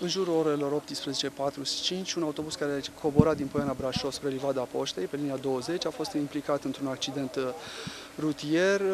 În jurul orelor 18.45, un autobuz care cobora din Poiana Brașov spre Livada Poștei, pe linia 20, a fost implicat într-un accident uh, rutier. Uh,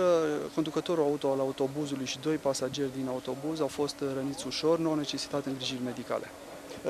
conducătorul auto al autobuzului și doi pasageri din autobuz au fost răniți ușor, nu au necesitat îngrijiri medicale.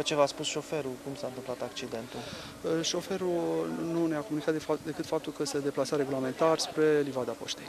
Ce v-a spus șoferul? Cum s-a întâmplat accidentul? Uh, șoferul nu ne-a comunicat de fapt, decât faptul că se deplasa regulamentar spre Livada Poștei.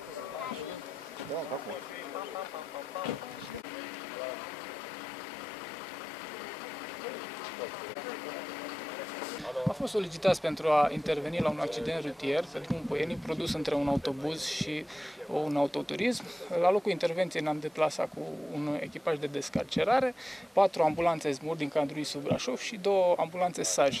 A fost solicitați pentru a interveni la un accident rutier pe drumul Poienii, produs între un autobuz și un autoturism. La locul intervenției ne-am deplasat cu un echipaj de descarcerare, patru ambulanțe SMUR din cadrul ISU Brașov și două ambulanțe SAJ.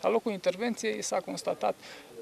La locul intervenției s-a constatat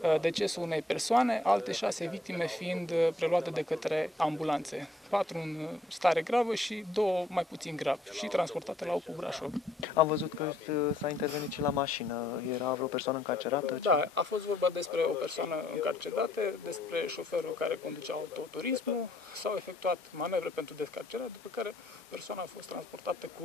uh, decesul unei persoane, alte șase victime fiind uh, preluate de către ambulanțe. Patru în uh, stare gravă și două mai puțin grav și transportate la UPU Brașov. Am văzut că s-a intervenit și la mașină. Era vreo persoană încarcerată? Da, a fost vorba despre o persoană încarcerată, despre șoferul care conducea autoturismul. S-au efectuat manevre pentru descarcerare, după care persoana a fost transportată cu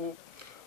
Uh,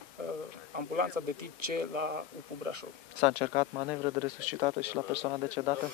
ambulanța de tip C la UPU Brașov. S-a încercat manevră de resuscitată și la persoana decedată?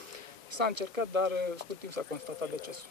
S-a încercat, dar uh, scurt timp s-a constatat decesul.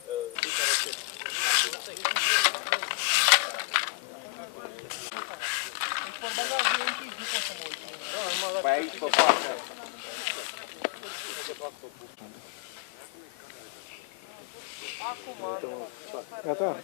Păi aici pe partea. Gata.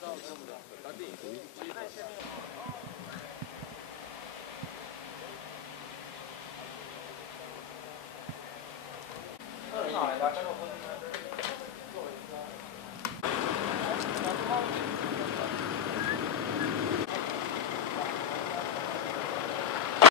Não, ele acha que eu vou...